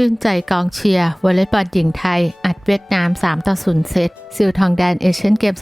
ชื่นใจกองเชียร์วอลเลย์บอลหญิงไทย อัดเวียดนาม 3 ต่อ 0 เซตซิลทองแดนเอเชียนเกม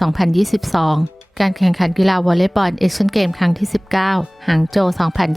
2022 การแข่งขันกีฬาวอลเลย์บอลเอเชียนเกมครั้งที่ 19 หางโจว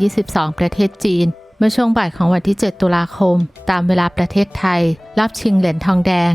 2022 ประเทศจีน เมื่อช่วงบ่ายของวันที่ 7 ตุลาคม ตามเวลาประเทศไทยรอบชิงเหรียญทองแดง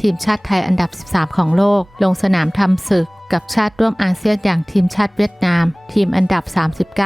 ทีมชาติไทยอันดับ 13 ของโลก ลงสนามทำศึก กับชาติร่วมอาเซียนอย่างทีมชาติเวียดนาม ทีมอันดับ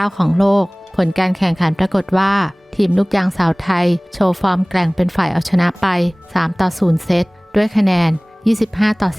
39 ของโลก ผลการแข่งขันปรากฏว่า ทีมลูกยางสาวไทย โชว์ฟอร์มแกร่งเป็นฝ่ายเอาชนะไป 3 ต่อ 0 เซต ด้วยคะแนน 25 ต่อ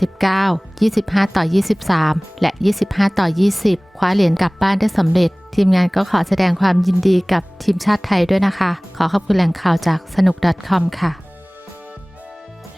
19 25 ต่อ 23 และ 25 ต่อ 20 คว้าเหรียญกลับบ้านได้สำเร็จ ทีมงานก็ขอแสดงความยินดีกับทีมชาติไทยด้วยนะคะ ขอขอบคุณแหล่งข่าวจากสนุก .com ค่ะ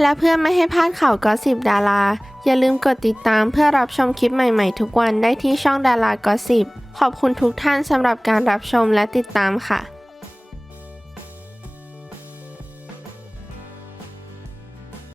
และเพื่อไม่ให้พลาดข่าวก็สิบดารา อย่าลืมกดติดตามเพื่อรับชมคลิปใหม่ๆ ทุกวันได้ที่ช่องดารากอสิบขอบคุณทุกท่านสำหรับการรับชมและติดตามค่ะ